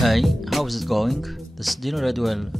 Hi, how is it going? This is Dino Redwell.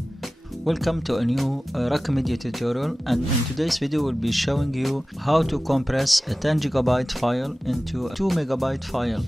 Welcome to a new uh, Raqmedia tutorial and in today's video we'll be showing you how to compress a 10 gigabyte file into a 2 megabyte file.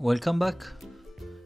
Welcome back.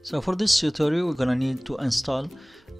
So for this tutorial we're gonna need to install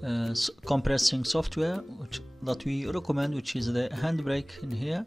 uh, compressing software which that we recommend which is the handbrake in here.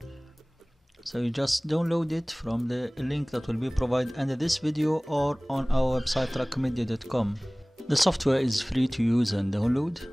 So you just download it from the link that will be provided under this video or on our website raqmedia.com the software is free to use and download.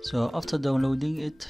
So after downloading it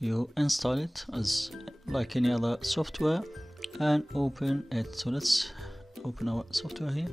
you install it as like any other software and open it. So let's open our software here.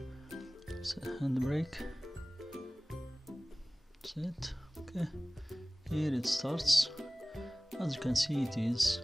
So handbrake that's it okay. Here it starts. As you can see it is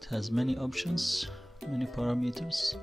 it has many options many parameters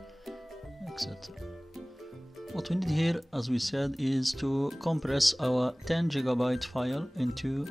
etc what we need here as we said is to compress our 10 gigabyte file into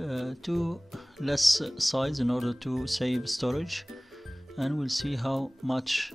uh, two less size in order to save storage. And we'll see how much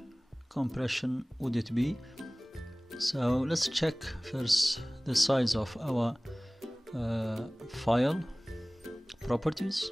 compression would it be? So let's check first the size of our uh, file properties.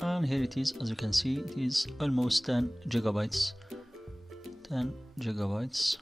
And here it is. As you can see it is almost 10 gigabytes. 10 gigabytes.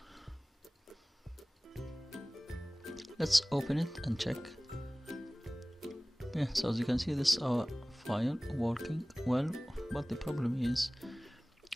Let's open it and check. Yeah so as you can see this is our file working well but the problem is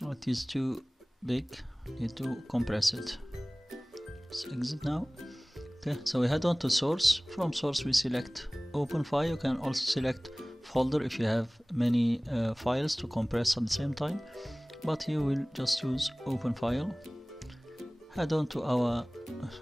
it is too big. Need to compress it let's exit now. Okay so we head on to source. From source we select open file. You can also select folder if you have many uh, files to compress at the same time. But here we'll just use open file. Head on to our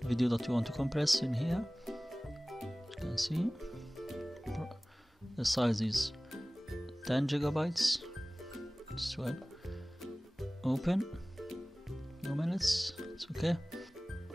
video that you want to compress in here. You can see? The size is 10 gigabytes. It's well open. No minutes. It's okay.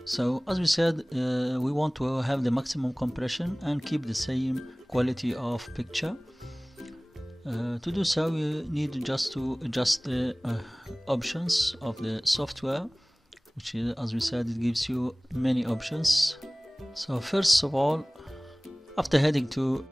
So as we said uh, we want to have the maximum compression and keep the same quality of picture. Uh, to do so we need just to adjust the uh, options of the software which is, as we said it gives you many options. So first of all after heading to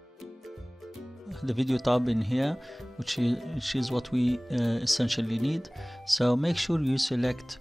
the video tab in here which is, which is what we uh, essentially need. So make sure you select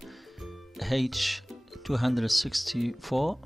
H264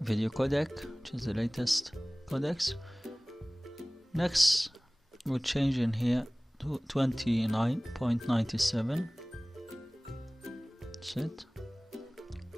video codec which is the latest codecs. Next we'll change in here to 29.97 set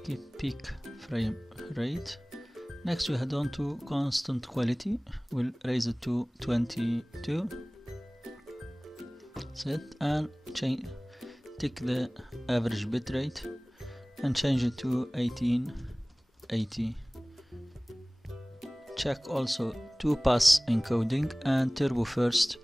keep peak frame rate next we head on to constant quality. We'll raise it to 22 set and change take the average bitrate and change it to 1880 check also two pass encoding and turbo first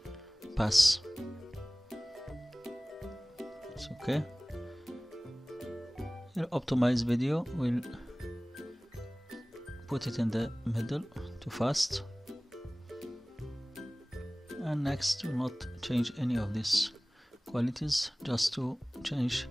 pass. It's okay. Here optimize video. Will put it in the middle to fast. And next will not change any of these qualities just to change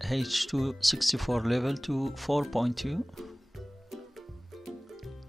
H264 level to 4.2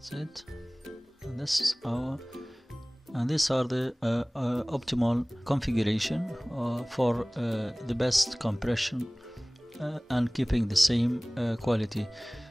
that's it. And this is our and these are the uh, uh, optimal configuration uh, for uh, the best compression uh, and keeping the same uh, quality.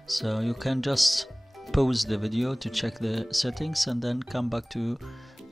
So you can just pause the video to check the settings and then come back to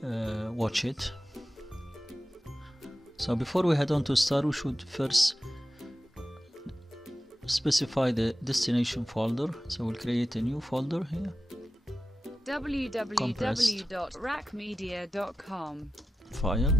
uh, watch it. So before we head on to start we should first specify the destination folder. So we'll create a new folder here. www.raqmedia.com file.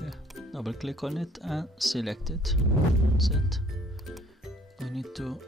Yeah, double click on it and select it. That's it. I need to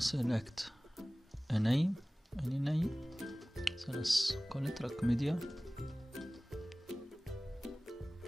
select a name any name. So let's call it rack media.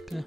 Okay,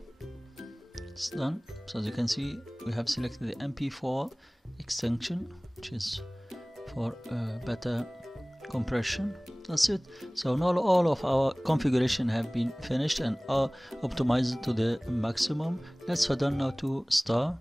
it's done. So as you can see we have selected the mp4 extension which is for uh, better compression. That's it. So now all of our configuration have been finished and are optimized to the maximum. Let's head on now to star.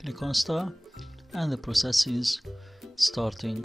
Click on star and the process is starting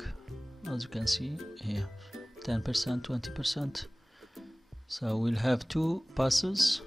as you can see here 10% 20% so we'll have two passes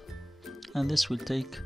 and this will take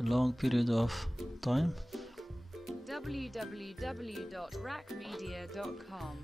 a long period of time. Www.raqmedia.com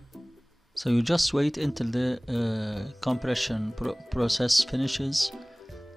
so you just wait until the uh, compression pro process finishes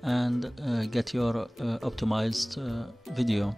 and uh, get your uh, optimized uh, video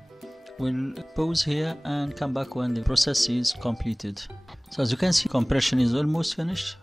we'll pause here and come back when the process is completed. So as you can see compression is almost finished.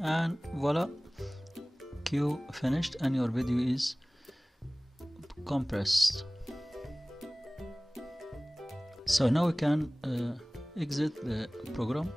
And voila queue finished and your video is compressed. So now we can uh, exit the program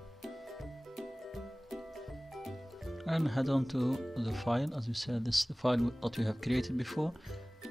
and head on to the file. As we said this is the file that we have created before.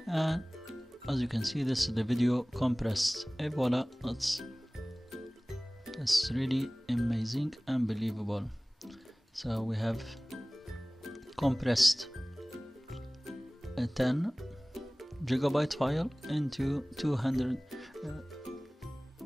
And as you can see this is the video compressed. And voila that's that's really amazing unbelievable. So we have compressed a 10 gigabyte file into 200 uh,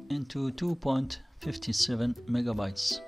into 2.57 megabytes.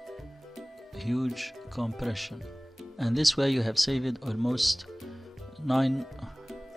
Huge compression. And this way you have saved almost 9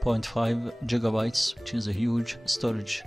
0.5 gigabytes which is a huge storage.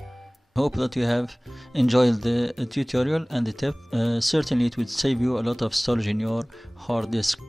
Hope that you have enjoyed the uh, tutorial and the tip. Uh, certainly it would save you a lot of storage in your hard disk.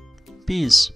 Peace.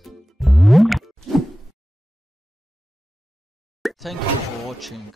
Thank you for watching.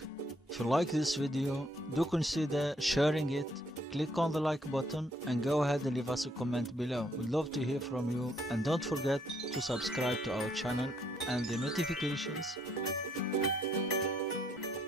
If you like this video do consider sharing it. Click on the like button and go ahead and leave us a comment below. We'd love to hear from you. And don't forget to subscribe to our channel and the notifications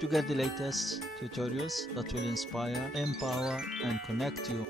to get the latest tutorials that will inspire, empower and connect you.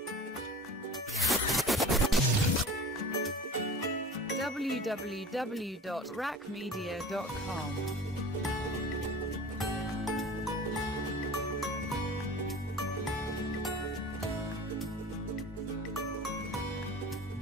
www.raqmedia.com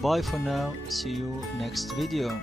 Bye for now, see you next video.